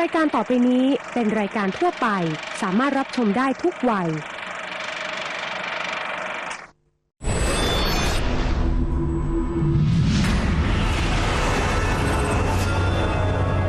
รายการต่อไปนี้เป็นรายการทั่วไป สามารถรับชมได้ทุกวัย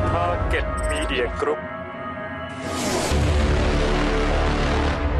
ทาเก็ตมีเดียกรุ๊ป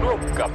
ร่วมกับ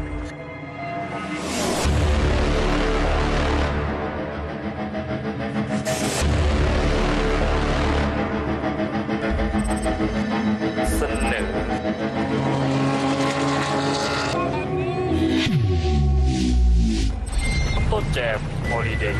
ริเดน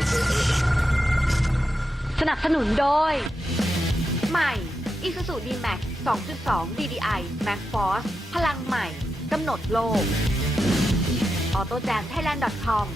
สนับสนุนโดย ใหม่ Isuzu D-Max 2.2 DDI Max Force พลังใหม่ กำหนดโลก AutoJam Thailand.com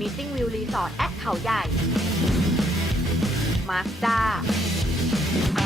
Meeting View Resort แอดเขาใหญ่ Mazda ส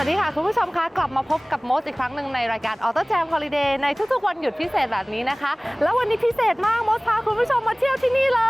วัสดีค่ะ คุณผู้ชมคะกลับมาพบกับโมสอีกครั้งหนึ่งในรายการ Auto Jam Holiday ในทุกๆวันหยุดพิเศษแบบนี้นะคะ แล้ววันนี้พิเศษมากโมสพาคุณผู้ชมมาเที่ยวที่นี่เล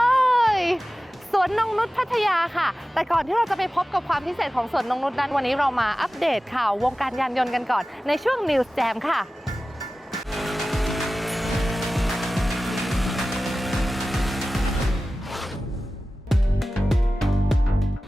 ยสวนนงนุชพัทยาค่ะ แต่ก่อนที่เราจะไปพบกับความพิเศษของสวนนงนุชนั้นวันนี้เรามาอัปเดตข่าววงการยานยนต์กันก่อน ในช่วง News Jam ค่ะ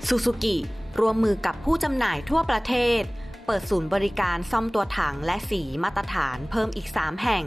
ซูซูกิร่วมมือกับผู้จำหน่ายทั่วประเทศ เปิดศูนย์บริการซ่อมตัวถังและสีมาตรฐานเพิ่มอีก 3 แห่ง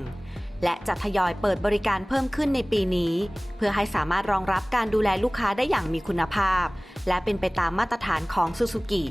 และจะทยอยเปิดบริการเพิ่มขึ้นในปีนี้ เพื่อให้สามารถรองรับการดูแลลูกค้าได้อย่างมีคุณภาพ และเป็นไปตามมาตรฐานของซูซูกิ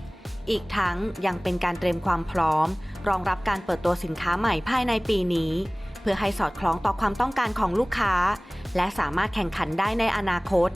อีกทั้งยังเป็นการเตรียมความพร้อม รองรับการเปิดตัวสินค้าใหม่ภายในปีนี้ เพื่อให้สอดคล้องต่อความต้องการของลูกค้า และสามารถแข่งขันได้ในอนาคต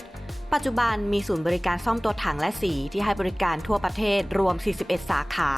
ปัจจุบันมีศูนย์บริการซ่อมตัวถังและสีที่ให้บริการทั่วประเทศรวม 41 สาขา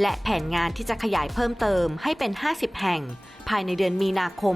และแผนงานที่จะขยายเพิ่มเติมให้เป็น 50 แห่ง ภายในเดือนมีนาคม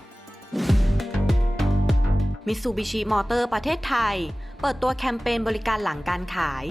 2568 มิตซูบิชิมอเตอร์ประเทศไทย เปิดตัวแคมเปญบริการหลังการขาย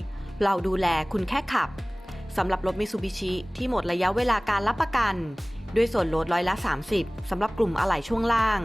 เราดูแลคุณแค่ขับ สำหรับรถมิตซูบิชิที่หมดระยะเวลาการรับประกัน ด้วยส่วนลดร้อยละ 30 สำหรับกลุ่มอะไหล่ช่วงล่าง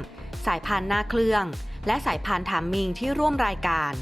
สายพานหน้าเครื่อง และสายพานถามมิงที่ร่วมรายการ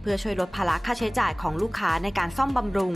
เพื่อช่วยลดภาระค่าใช้จ่ายของลูกค้าในการซ่อมบำรุง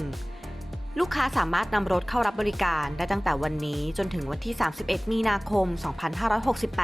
ลูกค้าสามารถนำรถเข้ารับบริการได้ตั้งแต่วันนี้จนถึงวันที่ 31 มีนาคม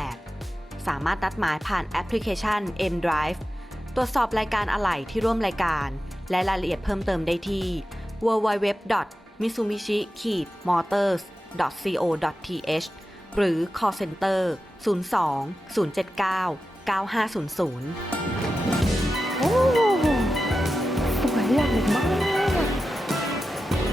2568 สามารถนัดหมายผ่านแอปพลิเคชัน M Drive ตรวจสอบรายการอะไหล่ที่ร่วมรายการ และรายละเอียดเพิ่มเติมได้ที่ www.mitsubishi-motors.co.th หรือ call center 02 079 9500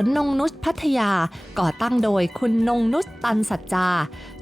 วนนงนุชพัทยา ก่อตั้งโดยคุณนงนุชตันสัจจา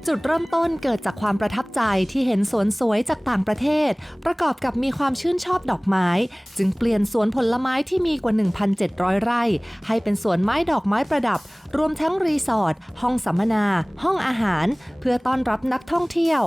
จุดเริ่มต้นเกิดจากความประทับใจที่เห็นสวนสวยจากต่างประเทศ ประกอบกับมีความชื่นชอบดอกไม้ จึงเปลี่ยนสวนผลไม้ที่มีกว่า 1,700 ไร่ ให้เป็นสวนไม้ดอกไม้ประดับ รวมทั้งรีสอร์ทห้องสัมมนา ห้องอาหาร เพื่อต้อนรับนักท่องเที่ยว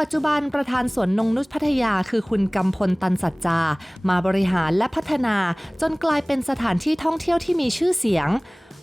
ปัจจุบันประธานสวนนงนุชพัทยาคือคุณกำพลตันสัจจา มาบริหารและพัฒนาจนกลายเป็นสถานที่ท่องเที่ยวที่มีชื่อเสียง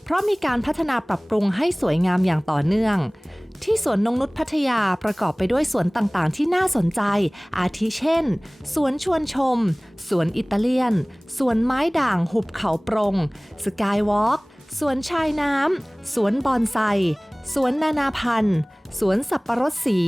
เพราะมีการพัฒนาปรับปรุงให้สวยงามอย่างต่อเนื่องที่สวนนงนุชพัทยาประกอบไปด้วยสวนต่างๆ ที่น่าสนใจ อาทิเช่น สวนชวนชม สวนอิตาเลียน สวนไม้ด่างหุบเขาปรงสกายวอล์กสวนชายน้ำ สวนบอนไซ สวนนานาพันธุ์ สวนสับประรดสี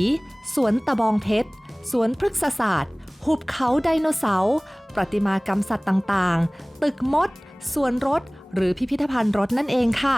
สวนตะบองเพชร สวนพฤกษศาสตร์ หุบเขาไดโนเสาร์ ประติมากรรมสัตว์ต่างๆ ตึกมด สวนรถ หรือพิพิธภัณฑ์รถนั่นเองค่ะ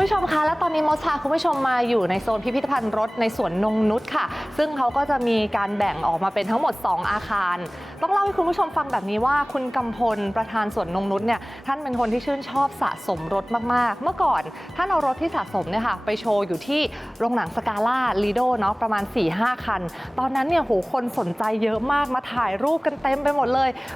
ผู้ชมคะ และตอนนี้มดพาคุณผู้ชมมาอยู่ในโซนพิพิธภัณฑ์รถในสวนนงนุชค่ะ ซึ่งเขาก็จะมีการแบ่งออกมาเป็นทั้งหมด 2 อาคาร ต้องเล่าให้คุณผู้ชมฟังแบบนี้ว่าคุณกำพลประธานสวนนงนุชเนี่ยท่านเป็นคนที่ชื่นชอบสะสมรถมากๆ เมื่อก่อนท่านเอารถที่สะสมเนี่ยค่ะไปโชว์อยู่ที่โรงหนังสกาล่าลีโดเนาะประมาณ 4-5 คัน ตอนนั้นเนี่ยโหคนสนใจเยอะมากมาถ่ายรูปกันเต็มไปหมดเลย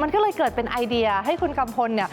มันก็เลยเกิดเป็นไอเดียให้คุณกำพลเนี่ย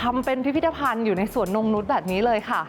ทำเป็นพิพิธภัณฑ์อยู่ในสวนนงนุชแบบนี้เลยค่ะ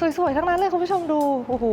สวยๆ ทั้งนั้นเลยคุณผู้ชมดู โอ้โห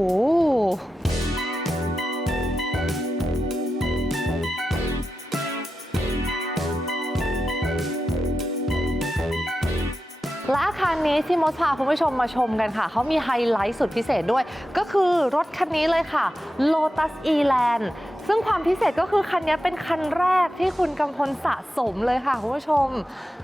และอาคารนี้ที่มดพาคุณผู้ชมมาชมกันค่ะ เขามีไฮไลท์สุดพิเศษด้วย ก็คือรถคันนี้เลยค่ะ Lotus E-Land ซึ่งความพิเศษก็คือคันนี้เป็นคันแรกที่คุณกำพลสะสมเลยค่ะคุณผู้ชม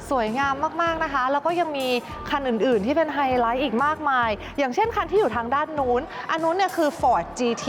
สวยงามมากๆนะคะ แล้วก็ยังมีคันอื่นๆ ที่เป็นไฮไลท์อีกมากมาย อย่างเช่นคันที่อยู่ทางด้านนู้น อันนู้นเนี่ยคือ Ford GT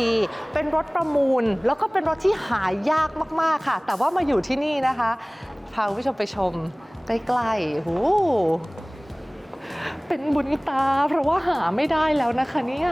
เป็นรถประมูล แล้วก็เป็นรถที่หายากมากๆค่ะ แต่ว่ามาอยู่ที่นี่นะคะ พาคุณผู้ชมไปชมใกล้ๆโอ้โหเป็นบุญตา เพราะว่าหาไม่ได้แล้วนะคะเนี่ย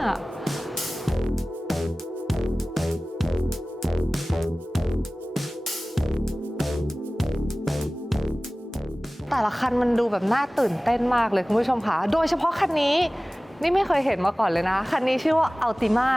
แต่ละคันมันดูแบบน่าตื่นเต้นมากเลยคุณผู้ชมค่ะ โดยเฉพาะคันนี้นี่ไม่เคยเห็นมาก่อนเลยนะ คันนี้ชื่อว่า Altima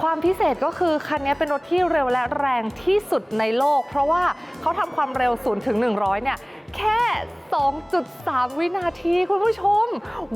ความพิเศษก็คือ คันนี้เป็นรถที่เร็วและแรงที่สุดในโลก เพราะว่าเขาทำความเร็ว0ถึง100 เนี่ย แค่ 2.3 วินาทีคุณผู้ชม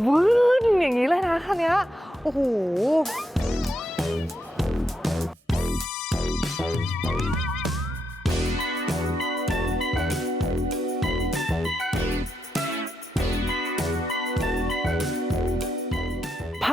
วื้นอย่างนี้เลยนะคันนี้โอ้โห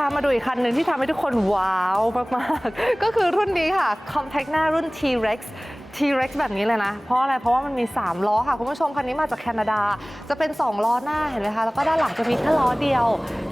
ามาดูอีกคันหนึ่งที่ทำให้ทุกคนว้าวมาก ๆ ก็คือรุ่นนี้ค่ะ Compact หน้ารุ่น T-Rex T-Rex แบบนี้เลยนะ เพราะอะไร เพราะว่ามันมี 3 ล้อค่ะ คุณผู้ชม คันนี้มาจากแคนาดา จะเป็น 2 ล้อหน้าเห็นไหมคะ แล้วก็ด้านหลังจะมีแค่ล้อเดียว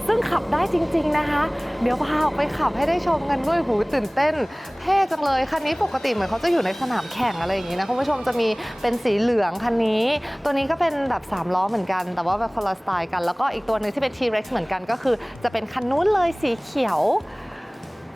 ซึ่งขับได้จริง ๆนะคะ เดี๋ยวพาออกไปขับให้ได้ชมกันด้วยหูตื่นเต้น เท่จังเลย คันนี้ปกติเหมือนเขาจะอยู่ในสนามแข่งอะไรอย่างนี้นะคุณผู้ชมจะมีเป็นสีเหลืองคันนี้ ตัวนี้ก็เป็นแบบ 3 ล้อเหมือนกัน แต่ว่าเป็นคนละสไตล์กัน แล้วก็อีกตัวหนึ่งที่เป็น T-Rex เหมือนกันก็คือ จะเป็นคันนู้นเลยสีเขียว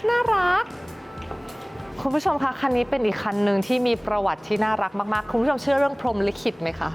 น่ารัก คุณผู้ชมคะคันนี้เป็นอีกคันหนึ่งที่มีประวัติที่น่ารักมากๆ คุณผู้ชมเชื่อเรื่องพรหมลิขิตไหมคะ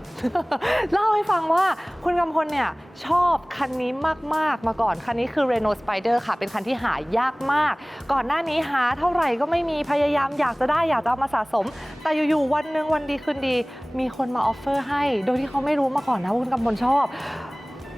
เล่าให้ฟังว่าคุณกำพลเนี่ยชอบคันนี้มากๆมาก่อน คันนี้คือ Renault Spider ค่ะ เป็นคันที่หายากมาก ก่อนหน้านี้หาเท่าไหร่ก็ไม่มีพยายามอยากจะได้อยากจะเอามาสะสม แต่อยู่ๆวันหนึ่งวันดีคืนดี มีคนมาออฟเฟอร์ให้ โดยที่เขาไม่รู้มาก่อนนะว่าคุณกำพลชอบ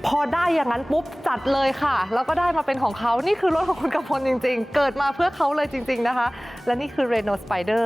พอได้อย่างนั้นปุ๊บจัดเลยค่ะ แล้วก็ได้มาเป็นของเขานี่คือรถของคุณกำพลจริง ๆ เกิดมาเพื่อเขาเลยจริง ๆนะคะ และนี่คือ Renault Spider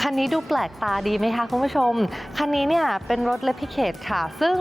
คันนี้ดูแปลกตาดีไหมคะคุณผู้ชม คันนี้เนี่ยเป็นรถเลพิเคทค่ะ ซึ่ง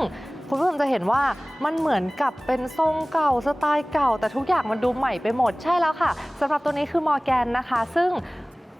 คุณผู้ชมจะเห็นว่ามันเหมือนกับเป็นทรงเก่าสไตล์เก่า แต่ทุกอย่างมันดูใหม่ไปหมดใช่แล้วค่ะสำหรับตัวนี้คือมอร์แกนนะคะ ซึ่ง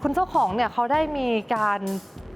คุณเจ้าของเนี่ยเขาได้มีการ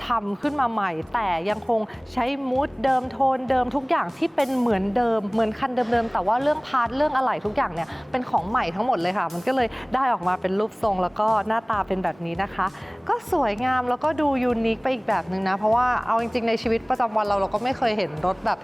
ทำขึ้นมาใหม่ แต่ยังคงใช้มูดเดิมโทนเดิมทุกอย่างที่เป็นเหมือนเดิม เหมือนคันเดิมๆแต่ว่าเรื่องพาร์ทเรื่องอะไหล่ทุกอย่างเนี่ยเป็นของใหม่ทั้งหมดเลยค่ะ มันก็เลยได้ออกมาเป็นรูปทรงแล้วก็หน้าตาเป็นแบบนี้นะคะ ก็สวยงามแล้วก็ดูยูนิคไปอีกแบบหนึ่งนะ เพราะว่าเอาจริงๆในชีวิตประจำวันเราเราก็ไม่เคยเห็นรถแบบ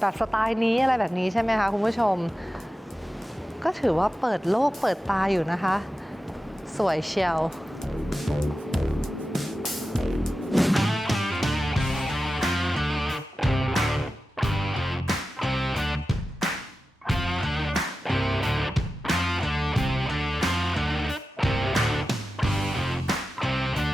แบบสไตล์นี้อะไรแบบนี้ใช่ไหมคะคุณผู้ชม ก็ถือว่าเปิดโลกเปิดตาอยู่นะคะ สวยเชียว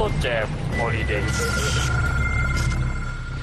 ต้นแจมฮอลิเดย์